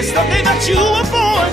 It's the day that you were born.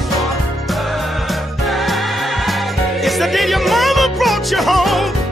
It's the day your mama brought you home.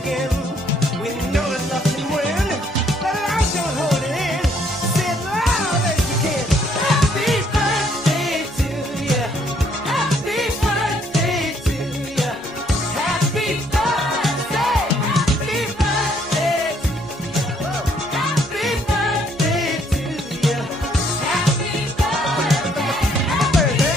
begin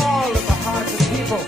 all of the hearts of people.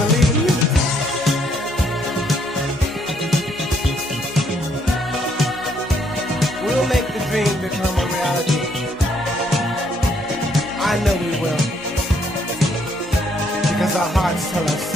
Believe. We'll make the dream become a reality. I know we will. Because our hearts tell us.